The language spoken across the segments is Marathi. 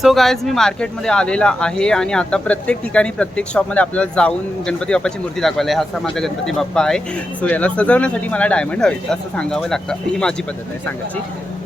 सो गायज मी मार्केटमध्ये आलेला आहे आणि आता प्रत्येक ठिकाणी प्रत्येक शॉपमध्ये आपल्याला जाऊन गणपती बाप्पाची मूर्ती दाखवायला आहे. असा माझा गणपती बाप्पा आहे. सो याला सजवण्यासाठी मला डायमंड हवे असं सांगावं लागतं. ही माझी पद्धत आहे सांगायची.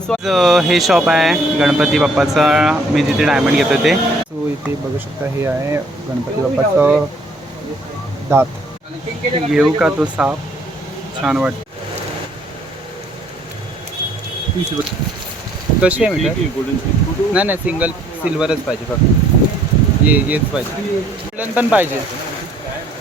सो हे शॉप आहे गणपती बाप्पाचा. मी जिथे डायमंड घेतो ते. सो इथे बघू शकता हे आहे गणपती बाप्पाचं दात. घेऊ का तो साप? छान वाटत. कशी आहे मीटर नाही नाही सिंगल सिल्वरच पाहिजे फक्त. ये येच पाहिजे. गोल्डन पण पाहिजे.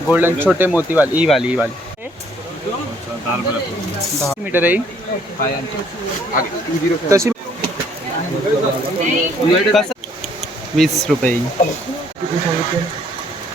गोल्डन छोटे मोतीवाली ही वाली ही वाली. दहा मीटर आहे? कशी? कसं? वीस रुपये.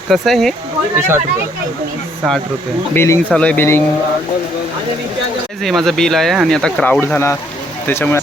कसं आहे हे? साठ रुपये. साठ रुपये बिलिंग चालू आहे बिलिंग. हे माझं बिल आहे आणि आता क्राऊड झाला. त्याच्यामुळे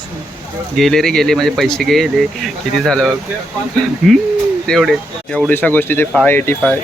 गेले रे गेले म्हणजे पैसे गेले. किती झालं तेवढे. एवढ्याशा गोष्टीचे फाय एटी फाय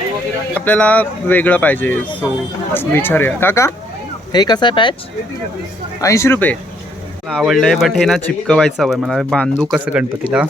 आपल्याला वेगळं पाहिजे सो विचारूया. काका हे कसं आहे पॅच ऐंशी रुपये. मला आवडलं आहे बट हे ना चिपकवायचं हवं आहे मला बांधू कसं गणपतीला?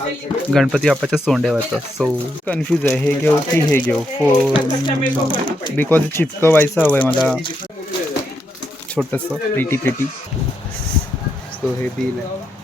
गणपती बाप्पाच्या सोंड्यावरचं. सो कन्फ्यूज आहे. हे घेऊ की हे घेऊ? फो बिकॉज चिपकवायचं हवं आहे मला. छोटंसं प्रिटी प्रिटी सो हे बिल आहे.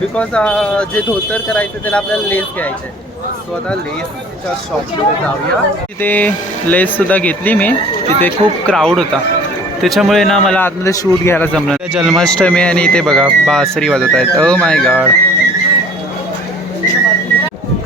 बिकॉज uh, जे धोतर करायचं त्याला आपल्याला लेस घ्यायचं आहे. सो आता लेसच्या शॉपमध्ये जाऊया. तिथे लेस सुद्धा घेतली मी. तिथे खूप क्राऊड होता. त्याच्यामुळे ना मला आतमध्ये शूट घ्यायला जमलं जन्माष्टमी आणि ते बघा बासरी वाजवत आहेत. अ माय गाड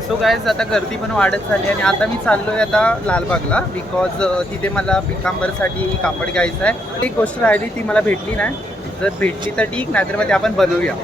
सो गायज आता गर्दी पण वाढत चालली आणि आता मी चाललोय आता लालबागला बिकॉज uh, तिथे मला पिकांबरसाठी कापड घ्यायचं आहे. एक गोष्ट राहिली ती मला भेटली नाही. जर भेटली तर ठीक नाही तर मग ते आपण बनवूया.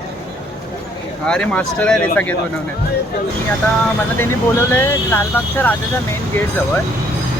अरे मास्टर आहे रे सगळे बनवण्यात. मी आता मला त्यांनी बोलवलं आहे लालबागच्या राजाच्या मेन गेटजवळ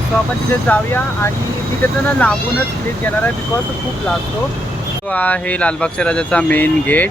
सो आपण तिथे जाऊया आणि तिथे तर ना लांबूनच क्लिप घेणार आहे बिकॉज तो खूप लागतो तो. आहे लालबागच्या राजाचा मेन गेट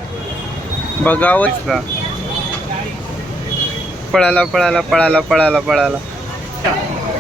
बघावंच पळाला पळाला पळाला पळाला पळाला.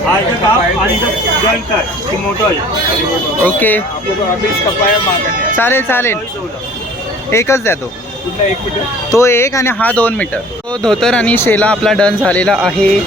आज इथं काप आणि इथं जॉईन कर ती मोठं आहे ओके चालेल चालेल। एकच द्या तो। कुठला एक मीटर तो एक आणि हा दोन मीटर तो धोतर आणि शेला आपला डन झालेला आहे.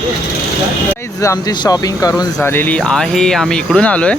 आमची शॉपिंग करून झालेली आहे. आम्ही इकडून आलो आहे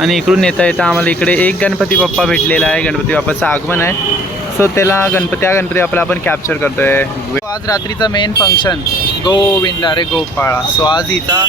आणि इकडून येता येता आम्हाला इकडे एक गणपती बाप्पा भेटलेला आहे. गणपती बाप्पाचं आगमन आहे. सो त्याला गणपती त्या गणपती बाप्पाला आपण कॅप्चर करतोय. आज रात्रीचं मेन फंक्शन गोविंदा रे गोपाळा सो आज हिचा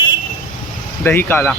दही काला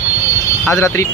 आज रात्री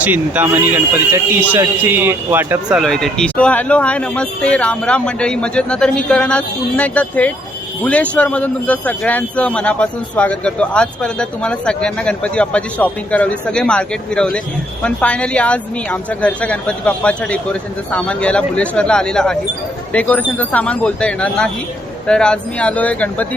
चिंतामणी गणपतीच्या टी शर्टची वाटप चालू आहे ते टी सो हॅलो हाय नमस्ते राम राम मंडळी मजेत ना? तर मी करण आज पुन्हा एकदा थेट गुलेश्वरमधून तुमचं सगळ्यांचं मनापासून स्वागत करतो. आजपर्यंत तुम्हाला सगळ्यांना गणपती बाप्पाची शॉपिंग करवली सगळे मार्केट फिरवले. पण फायनली आज मी आमच्या घरच्या गणपती बाप्पाच्या डेकोरेशनचं सामान घ्यायला बुलेश्वरला आलेला आहे. डेकोरेशनचं सामान बोलता येणार नाही. तर आज मी आलो आहे गणपती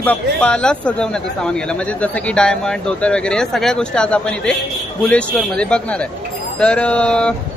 बाप्पाला सजवण्याचं सामान घ्यायला. म्हणजे जसं की डायमंड धोतर वगैरे या सगळ्या गोष्टी आज आपण इथे बुलेश्वरमध्ये बघणार आहे. तर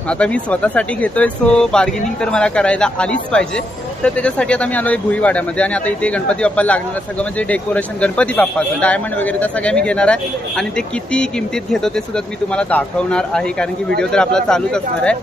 आता मी स्वतःसाठी घेतोय सो बार्गेनिंग तर मला करायला आलीच पाहिजे. तर त्याच्यासाठी आता मी आलो आहे भुईवाड्यामध्ये आणि आता इथे गणपती बाप्पाला लागणार सगळं म्हणजे डेकोरेशन गणपती बाप्पाचं. डायमंड वगैरे त्या सगळ्या मी घेणार आहे आणि ते किती किमतीत घेतो ते सुद्धा मी तुम्हाला दाखवणार आहे कारण की व्हिडिओ तर आपला चालूच असणार आहे.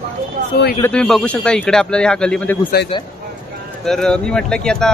सो इकडे तुम्ही बघू शकता इकडे आपल्याला ह्या गलीमध्ये घुसायचं आहे. तर मी म्हटलं की आता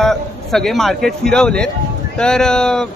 सगळे मार्केट फिरवलेत. तर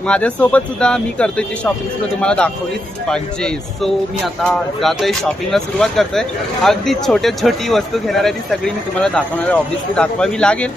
माझ्यासोबत सुद्धा मी करतोय ती शॉपिंग सुद्धा तुम्हाला दाखवलीच पाहिजे. सो मी आता जातोय शॉपिंगला सुरुवात करतोय. अगदी छोट्या छोटी वस्तू घेणार आहे ती सगळी मी तुम्हाला दाखवणार आहे. ऑब्व्हियसली दाखवावी लागेल.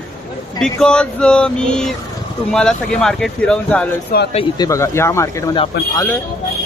बिकॉज मी तुम्हाला सगळे मार्केट फिरवून झालोय. सो आता इथे बघा ह्या मार्केटमध्ये आपण आलोय.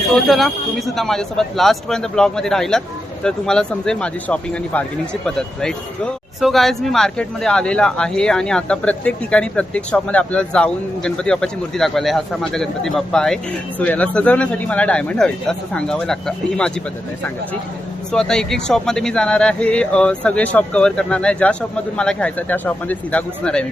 सो चला तुम्ही सुद्धा माझ्यासोबत लास्टपर्यंत ब्लॉगमध्ये राहिलात. तर तुम्हाला समजेल माझी शॉपिंग आणि बार्गेनिंगची पद्धत राईट सो सो गायज मी मार्केटमध्ये आलेला आहे आणि आता प्रत्येक ठिकाणी प्रत्येक शॉपमध्ये आपल्याला जाऊन गणपती बाप्पाची मूर्ती दाखवायला आहे. असा माझा गणपती बाप्पा आहे. सो याला सजवण्यासाठी मला डायमंड हवे असं सांगावं लागतं. ही माझी पद्धत आहे सांगायची. सो आता एक एक शॉपमध्ये मी जाणार आहे. सगळे शॉप कवर करणार नाही. ज्या शॉपमधून मला घ्यायचं त्या शॉपमध्ये सीधा घुसणार आहे मी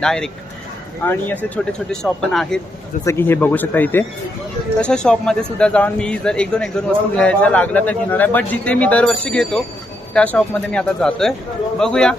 डायरेक्ट आणि असे छोटे छोटे शॉप पण आहेत. जसं की हे बघू शकता इथे. तशा शॉपमध्ये सुद्धा जाऊन मी जर एक दोन एक दोन वस्तू घ्यायच्या लागल्या तर घेणार आहे. बट जिथे मी दरवर्षी घेतो त्या शॉपमध्ये मी आता जातोय. बघूया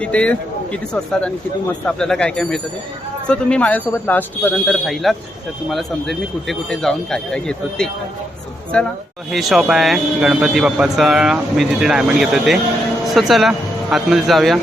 तिथे किती स्वस्तात आणि किती मस्त आपल्याला काय काय मिळतं ते. सो तुम्ही माझ्यासोबत लास्टपर्यंत राहिलात तर तुम्हाला समजेल मी कुठे कुठे जाऊन काय काय घेतो ते. चला. हे शॉप आहे गणपती बाप्पाचा. मी जिथे डायमंड घेतो ते. सो चला आतमध्ये जाऊया.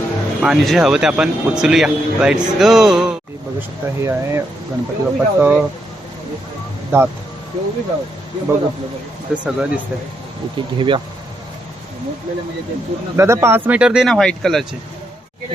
आणि जे हवं ते आपण उचलूया. लेट्स गो बघू शकता हे आहे गणपती बाप्पाचं दात. बघू. ते सगळं दिसतंय. एक एक घेऊया. दादा पाच मीटर दे ना व्हाईट कलरचे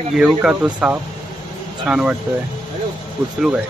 घेऊ का तो साप? छान वाटतोय. उचलू काय?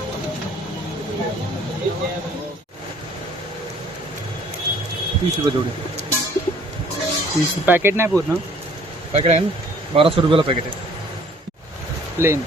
तीस रुपये जोडी. तीस. पॅकेट नाही पूर्ण. पॅकेट आहे ना? बाराशे रुपयाला पॅकेट आहे. प्लेन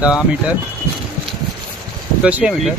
दहा मीटर कशी आहे मीटर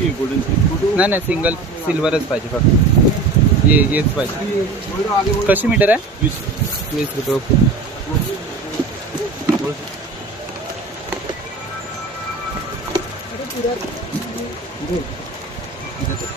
नाही नाही सिंगल सिल्वरच पाहिजे फक्त. ये येच पाहिजे. कशी मीटर आहे? वीस. रुपये ओके.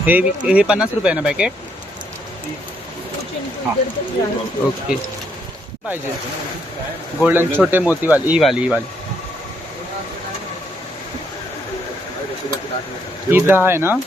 हे पन्नास रुपये ना पॅकेट ओके. पाहिजे. गोल्डन छोटे मोतीवाली ही वाली ही वाली. ही दहा आहे ना?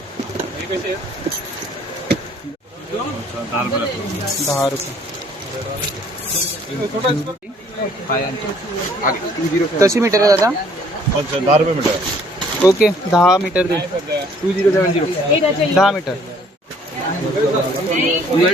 दहा रुपये. कशी मीटर आहे दादा? दहा रुपये मीटर ओके दहा मीटर दे. टू झिरो सेवन झिरो दहा मीटर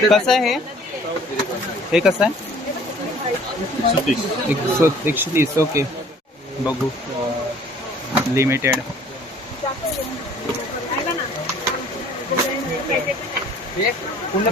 कसं आहे हे कसं आहे? ओके। लिमिटेड।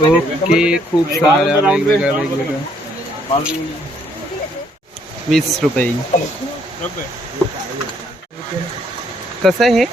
ओके खूप साऱ्या वेगवेगळ्या वेगवेगळ्या वीस रुपये हे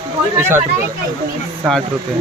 साठ रुपये साठ रुपये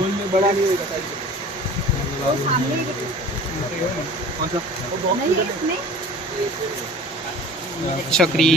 चक्री.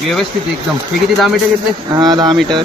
व्यवस्थित एकदम. हे किती दहा मीटर घेतले? हा दहा मीटर.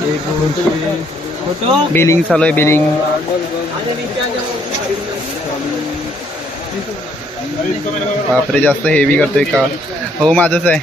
बिलिंग चालू आहे बिलिंग. बापरे जास्त हेवी करतोय का? हो माझंच आहे.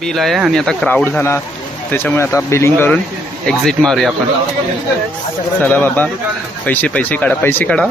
बिल आहे आणि आता क्राऊड झाला. त्याच्यामुळे आता बिलिंग करून एक्झिट मारूया आपण. चला बाबा पैसे पैसे काढा पैसे काढा.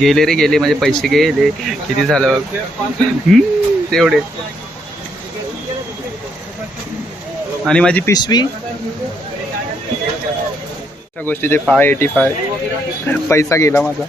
गेले रे गेले म्हणजे पैसे गेले. किती झालं बघ. तेवढे. आणि माझी पिशवी? त्या गोष्टीचे फाय एटी फाय पैसा गेला माझा.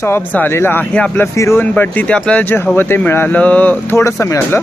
शॉप झालेला आहे आपलं फिरून बट तिथे आपल्याला जे हवं ते मिळालं थोडंसं मिळालं.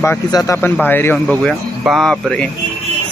बाकीचं आता आपण बाहेर येऊन बघूया. बाप रे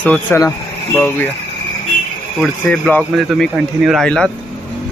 सो चला बघूया. पुढचे ब्लॉगमध्ये तुम्ही कंटिन्यू राहिलात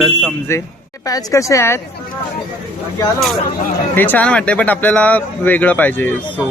तर समजेल. पॅच कसे आहेत? हे छान वाटते बट आपल्याला वेगळं पाहिजे सो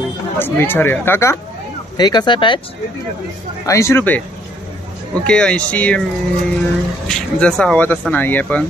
विचारूया. काका हे कसं आहे पॅच ऐंशी रुपये. ओके ऐंशी जसा हवा तसा नाही आहे पण.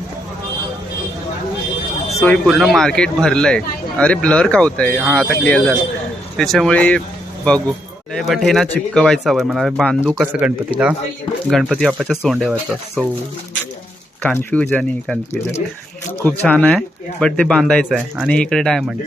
सो हे पूर्ण मार्केट भरलं आहे अरे ब्लर का होत आहे हां आता क्लिअर झालं. त्याच्यामुळे बघू. बट हे ना चिपकवायचं हवं मला बांधू कसं गणपतीला? गणपती बाप्पाच्या सोंड्यावरचं सो कन्फ्युजन आहे कन्फ्युजन खूप छान आहे बट ते बांधायचं आहे. आणि इकडे डायमंड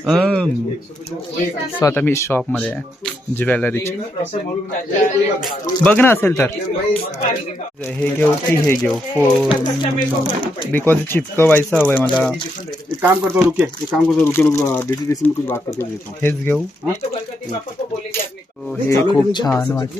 सो आता मी शॉपमध्ये आहे ज्वेलरीची बघ ना असेल तर. हे घेऊ की हे घेऊ? फोन बिकॉज चिपकवायचं हवंय मला. एक काम करतो रुके. एक काम करतो रुके हेच घेऊ. हो, हे खूप छान वाटत.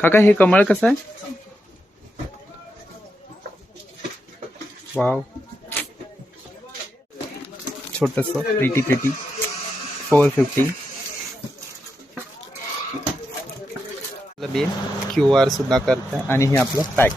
काका हे कमळ कसं आहे? वाव. छोटस pretty pretty four fifty Q R सुद्धा करतंय आणि हे आपलं पॅक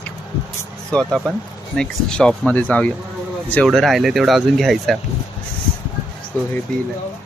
सो आता आपण नेक्स्ट शॉपमध्ये जाऊया. जेवढं राहिलं तेवढं अजून घ्यायचं आहे आपलं सो हे बिल आहे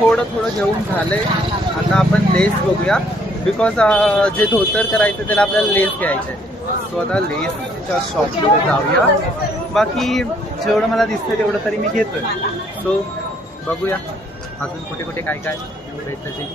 थोडं थोडं घेऊन झालंय आता आपण लेस बघूया. बिकॉज जे धोतर करायचं त्याला आपल्याला लेस घ्यायचं आहे सो आता लेसच्या शॉपमध्ये जाऊया. बाकी जेवढं मला दिसतंय तेवढं तरी मी घेतोय. सो बघूया. अजून कुठे कुठे काय काय ते.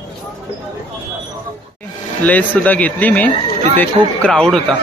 लेस सुद्धा घेतली मी. तिथे खूप क्राऊड होता.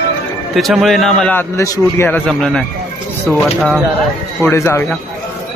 त्याच्यामुळे ना मला आतमध्ये शूट घ्यायला जमलं नाही. सो आता पुढे जाऊया.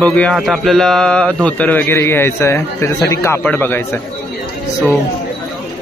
बघूया आता आपल्याला धोतर वगैरे घ्यायचं आहे त्याच्यासाठी कापड बघायचं आहे सो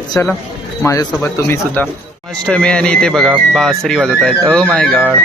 चला. माझ्यासोबत तुम्ही सुद्धा. अष्टमी आणि इथे बघा बासरी वाजवत आहेत. ओ माय गाड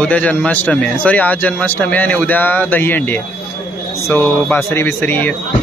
उद्या जन्माष्टमी आहे. सॉरी आज जन्माष्टमी आहे आणि उद्या दहीहंडी आहे. सो बासरी बिसरी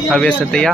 हवी असेल तर या.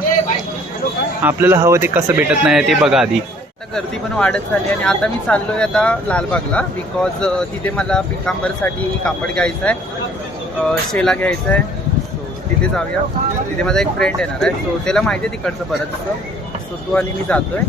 आपल्याला हवं ते कसं भेटत नाही ते बघा आधी. आता गर्दी पण वाढत झाली आणि आता मी चाललोय आता लालबागला बिकॉज तिथे मला पिकांबरसाठी कापड घ्यायचं आहे शेला घ्यायचा आहे सो तिथे जाऊया. तिथे माझा एक फ्रेंड येणार आहे. सो त्याला माहिती आहे तिकडचं बरंचसं सो तो आणि मी जातोय.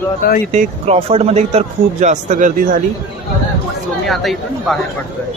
सो आता इथे क्रॉफर्डमध्ये तर खूप जास्त गर्दी झाली. सो मी आता इथून बाहेर पडतोय.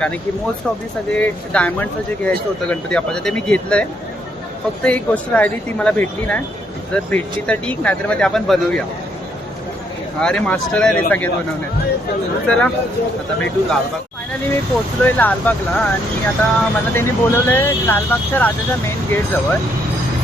कारण की मोस्ट ऑफ दी सगळे डायमंडचं जे घ्यायचं होतं गणपती बाप्पाचं ते मी घेतलं आहे फक्त एक गोष्ट राहिली ती मला भेटली नाही. जर भेटची तर ठीक नाही तर मग ते आपण बनवूया. अरे मास्टर आहे रे सगळे बनवण्यात. चला आता भेटू लालबाग. फायनली मी पोहोचलोय लालबागला आणि आता मला त्यांनी बोलवलंय लालबागच्या राजाच्या मेन गेट जवळ.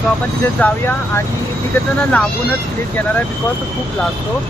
सो आपण तिथे जाऊया आणि तिथे तर ना लागूनच क्लिप घेणार आहे बिकॉज तो खूप लागतो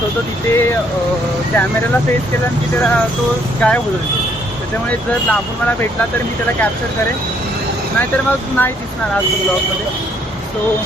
सो तो तिथे कॅमेऱ्याला फेस केला आणि तिथे तो काय होतो त्याच्यामुळे जर लांबून मला भेटला तर मी त्याला कॅप्चर करेन. नाहीतर मग नाही दिसणार आज ब्लॉगमध्ये सो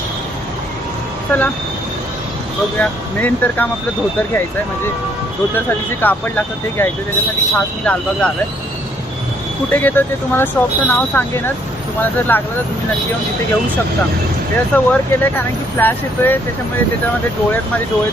चला. बघूया. मेन तर काम आपलं धोतर घ्यायचं आहे. म्हणजे धोतरसाठी जे कापड लागतं ते घ्यायचं. त्याच्यासाठी खास मी लालबागला आलो आहे. कुठे घेतो ते तुम्हाला शॉपचं नाव सांगेनच. तुम्हाला जर लागलं तर तुम्ही नक्की येऊन तिथे घेऊ शकता. ते असं वर केलं आहे कारण की फ्लॅश येतोय. त्याच्यामुळे त्याच्यामध्ये डोळ्यात माझे डोळे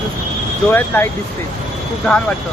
डोळ्यात लाइट दिसते. खूप घाण वाटतं.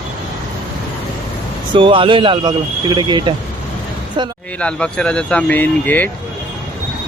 सो आलोय लालबागला. तिकडे गेट आहे. चला. हे लालबागच्या राजाचा मेन गेट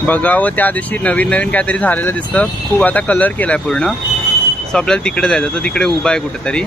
बघावं त्या दिवशी नवीन नवीन काहीतरी झालेलं दिसतं. खूप आता कलर केलाय पूर्ण. सो आपल्याला तिकडे जायचं तो तिकडे उभा आहे कुठेतरी.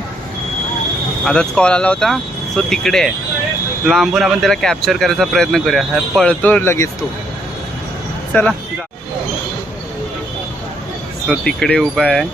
आताच कॉल आला होता. सो तिकडे आहे. लांबून आपण त्याला कॅप्चर करायचा प्रयत्न करूया. पळतो लगेच तो. चला सो तिकडे उभा आहे.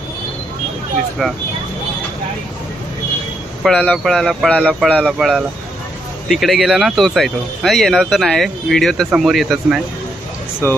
दिसला. पळाला पळाला पळाला पळाला पळाला. तिकडे गेला ना तोच आहे तो. नाही येणार तर नाही. व्हिडिओ तर समोर येतच नाही. सो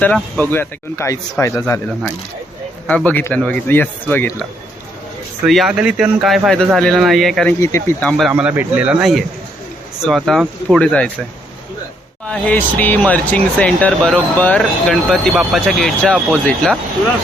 चला बघूया आता घेऊन काहीच फायदा झालेला नाही. हा बघितलं ना बघितलं. येस बघितलं. सो या गलीत येऊन काय फायदा झालेला नाही आहे कारण की इथे पितांबर आम्हाला भेटलेला नाही आहे सो आता पुढे जायचं आहे आहे श्री मर्चिंग सेंटर बरोबर गणपती बाप्पाच्या गेटच्या अपोजिटला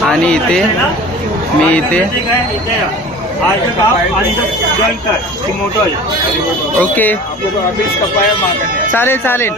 आणि इथे मी इथे ओके चालेल चालेल.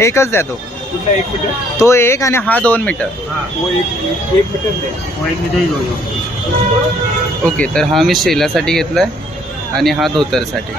एकच द्या तो. कुठला एक मीटर तो एक आणि हा दोन मीटर वो एक एक मीटर दे. वाईटमध्ये जोडो ओके तर हा मी शेलासाठी घेतलाय आणि हा धोतरसाठी.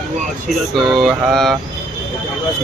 सो हा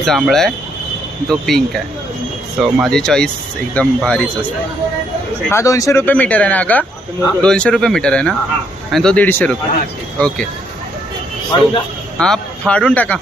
जांभळा आहे तो पिंक आहे. सो माझी चॉईस एकदम भारीच असते. हा दोनशे रुपये मीटर आहे ना का दोनशे रुपये मीटर आहे ना? आणि तो दीडशे रुपये. ओके सो हा फाडून टाका.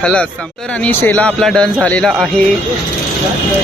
खलास. तर आणि शेला आपला डन झालेला आहे.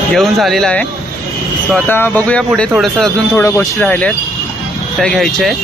घेऊन झालेला आहे. सो आता बघूया पुढे थोडंसं अजून थोडं गोष्टी राहिल्या आहेत. त्या घ्यायच्या आहेत.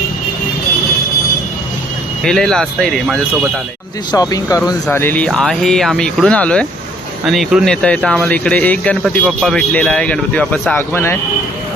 हे लय लास्ट आहे रे माझ्यासोबत आलंय. आमची शॉपिंग करून झालेली आहे. आम्ही इकडून आलोय. आणि इकडून येता येता आम्हाला इकडे एक गणपती बाप्पा भेटलेला आहे. गणपती बाप्पाचं आगमन आहे.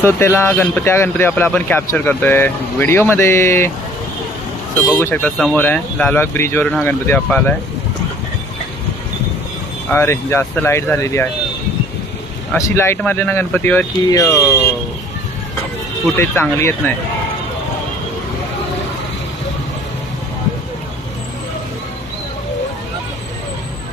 सो त्याला गणपती हा गणपती बाप्पाला आपण कॅप्चर करतोय. व्हिडिओमध्ये सो बघू शकता समोर आहे. लालबाग ब्रिजवरून हा गणपती बाप्पा आलाय. अरे जास्त लाइट झालेली आहे. अशी लाइट मारली ना गणपतीवर की फुटेज चांगली येत नाही.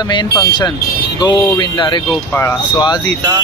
रात्रीचं मेन फंक्शन गोविंदा रे गोपाळा. सो आज हिचा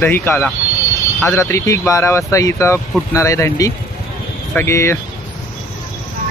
दही काला आज रात्री ठीक बारा वाजता हिचा फुटणार आहे हंडी सगळे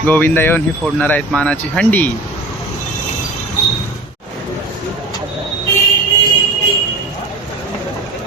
गोविंदा येऊन ही फोडणार आहेत मानाची हंडी.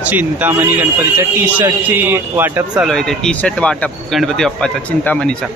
चिंतामणी गणपतीच्या टी शर्टची वाटप चालू आहे ते. टी शर्ट वाटप गणपती बाप्पाचा चिंतामणीचा.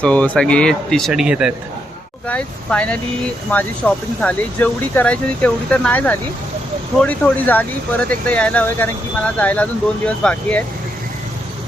सो सगळे टी शर्ट घेत आहेत. गाईज फायनली माझी शॉपिंग झाली. जेवढी करायची होती तेवढी तर नाही झाली. थोडी थोडी झाली. परत एकदा यायला हवं कारण की मला जायला अजून दोन दिवस बाकी आहे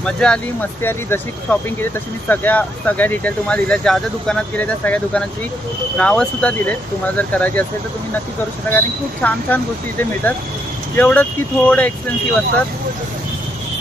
मजा आली मस्ती आली. जशी शॉपिंग केली तशी मी सगळ्या सगळ्या डिटेल तुम्हाला दिल्या. ज्या ज्या दुकानात गेले त्या सगळ्या दुकानांची नावं सुद्धा दिलेत तुम्हाला जर करायची असेल तर तुम्ही नक्की करू शकता. कारण खूप छान छान गोष्टी इथे मिळतात. एवढंच की थोडं एक्सपेन्सिव्ह असतात.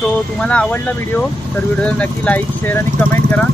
सो तुम्हाला आवडला व्हिडिओ तर व्हिडिओला नक्की लाईक शेअर आणि कमेंट करा.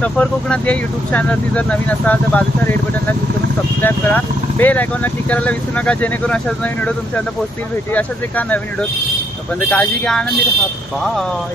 सफर कोकणात या यूट्यूब चॅनलवरती जर नवीन असाल तर बाजूच्या रेड बटनला क्लिक करून सबस्क्राईब करा. बेल आयकॉनला क्लिक करायला विसरू नका जेणेकरून अशाच नवीन व्हिडिओ तुमच्याला पोहोचतील भेटी अशाच एका नवीन व्हिडिओ पण काळजी घ्या आनंदी राहा. बाय